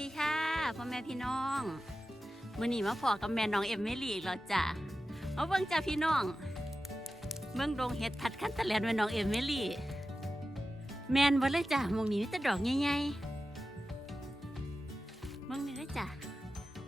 ดีค่ะพ่อแม่พี่น้องมื่อนี้มาพอกับแม่น้องเอ็มเมลี่อีกแล้วจ้ะมาเบิ่งจ้าพี่น้องเบิ่งดงเห็ดผัดขั้นตะแลนแม่น้องเอ็มเมลี่แมนบ่เลยจ้ะมองนี้มีแต่ดอกใหญ่ๆเบิ่งนี่เลยจ้ะ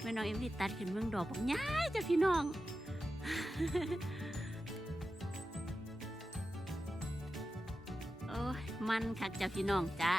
แม่น้องเอมเมลี่ตัดขึ้นเบิ่งดอกบักใหญ่จ้ะพี่น้องโอ้ยมันคักจ้ะพี่น้องจ้ะ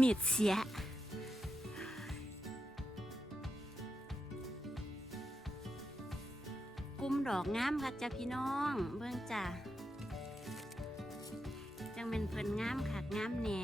มีดเสียกุมดอกงามค่ะจ้าพี่น้อง เบื้องจ้าจังเป็นเพิ่นงามค่ะงามแน่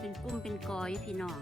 เป็นกุ้มเป็นกอยพี่น้อง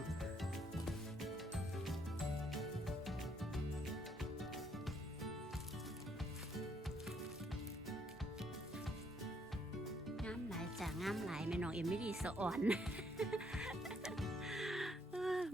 งามหลายจ้ะงามหลายแม่น้องเอ็มไม่ดีสะอ่อน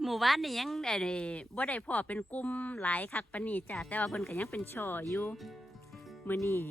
หมู่บ้านนี่ยังไอ้บ่ได้พอเป็นกลุ่มหลายคักปนีจ้ะแต่ว่าเพิ่นก็ยังเป็นช่ออยู่มื้อนี้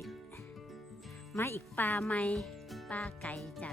มาอีกปลาใหม่ปลาไก่จ้ะ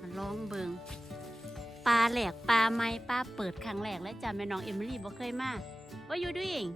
มาลองเบิง ปลาแหลกปลาไม้ปลาเปิดครั้งแรกแล้วจ้ะแม่น้องเอมิลี่บ่เคยมา What you doing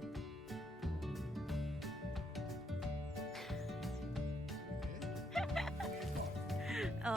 โอ้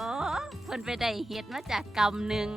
เพิ่นไปได้เห็ดมาจากกำหนึ่ง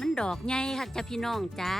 มันดอกใหญ่ค่ะจ้ะพี่น้องจ้ะ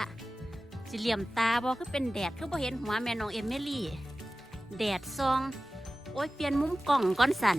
สิเหลี่ยมตาบ่คือเป็นแดดคือบ่เห็นหัวแม่น้องเอมิลี่ แดดซอง โอ้ยเปลี่ยนมุมกล้องก้อนสัน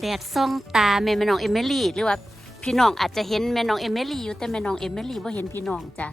แดดส่องตาแม่แม่น้องเอมิลี่หรือว่าพี่น้องอาจจะเห็นแม่น้องเอมิลี่อยู่แต่แม่น้องเอมิลี่บ่เห็นพี่น้องจ้ะ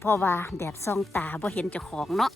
เพราะว่าแดดส่องตาบ่เห็นเจ้าของเนาะ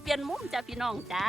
เปลี่ยนมุมจ้ะพี่น้องจ้ะ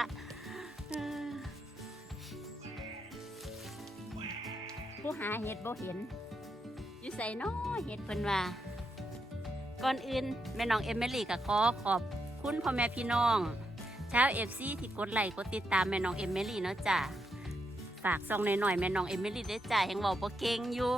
ผู้หาเห็ดบ่เห็น อยู่ใส่น้อเห็ดเพิ่นว่าก่อนอื่นแม่น้องเอมิลี่ก็ขอขอบคุณพ่อแม่พี่น้อง ชาวเอฟซีที่กดไลค์กดติดตามแม่น้องเอมเมลี่เนาะจ้ะฝากซองหน่อยๆแม่น้องเอมเมลี่ได้จ้ะยังบอกบ่เก่งอยู่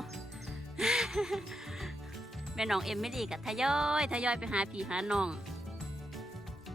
แม่น้องเอมเมลี่กับทยอยทยอยไปหาพี่หาน้อง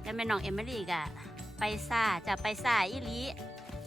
แต่แม่น้องเอมเมลี่กะไปซาจะไปซาอีลี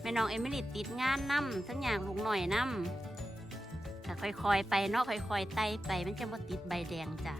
แม่น้องเอมเมลี่ติดงานนํทั้งอย่างลุงหน่อยนํก็ค่อยๆไปเนาะค่อยๆไต่ไปมันจะบ่ติดใบแดงจ้ะ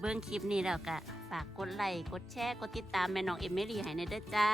เบิ่งคลิปนี้แล้วก็ฝากกดไลค์กดแชร์กดติดตามแม่น้องเอมเมลี่ให้ในเด้อจ้า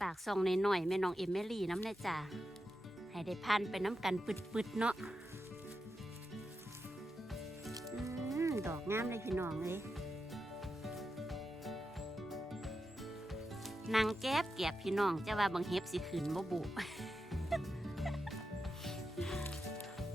ฝากส่องในหน่อยๆแม่น้องเอมเมลี่น้ำในจ้าให้ได้พันไปน้ำกันปึดๆเนาะดอกงามเลยพี่น้องเลยนางแก๊บแก็บพี่น้องจะว่าบางเฮ็บสิขืนบ่บุ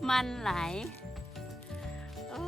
มันหลาย อ้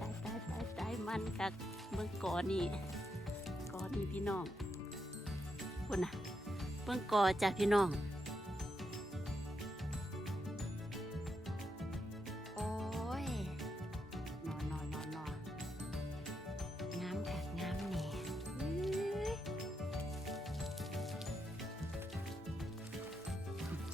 ตายตายตายตายมันกักเบื้องกอนี่กอนี่พี่น้องคนน่ะเบื้องกอจากพี่น้อง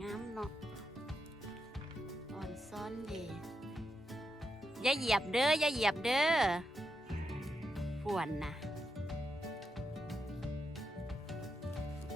งามเนาะอ่อนซ้อนเดอย่าเหยียบเด้ออย่าเหยียบเด้อฝวนนะ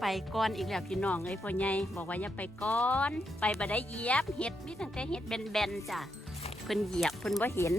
ไปก่อนอีกแล้วพี่น้องเอ้ยพ่อใหญ่บอกว่าอย่าไปก่อน ไปบ่ได้เหยียบเห็ดมีตั้งแต่เห็ดแบนๆจ้ะเพิ่นเหยียบเพิ่นบ่เห็น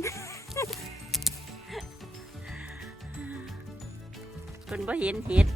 เพิ่นบ่เห็นเห็ด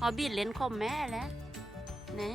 ฮอบบี้เล่นคอมแม่แล้วนะ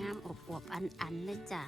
งามๆอบอวบอันๆเลยจ้ะ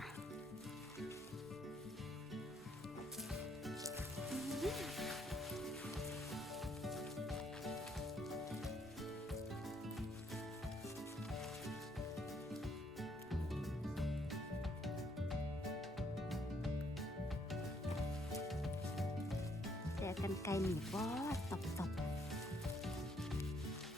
กันไกลหนีบอตบตบ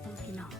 เบิ่งพี่น้อง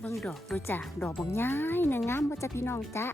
เบิ่งดอกดูจ้ะดอกบางย้ายนึ่งงามบ่จ้ะพี่น้องจ้ะ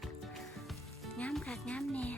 งามค่ะงามแน่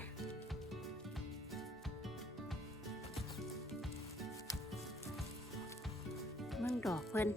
ดอกเพิ่น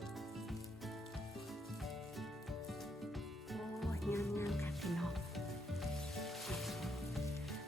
โอ้ยงามงามค่ะพี่น้อง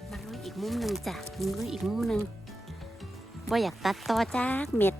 มาลุยอีกมุมหนึ่งจ้ะมาลุยอีกมุมหนึ่งว่าอยากตัดต่อจากเม็ด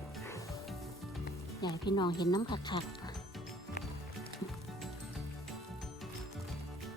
อยากพี่น้องเห็นน้ำคักๆ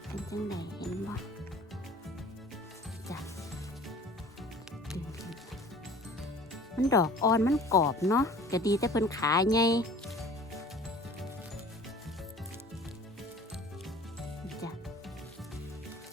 เป็นจังใดเห็นบ่ มันดอกอ่อนมันกรอบเนาะจะดีแต่เพิ่นขาใหญ่จ้ะ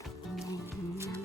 ดอกใหญ่ๆ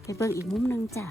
งไปเบิ่งอีกมุมหนึงจ้ะ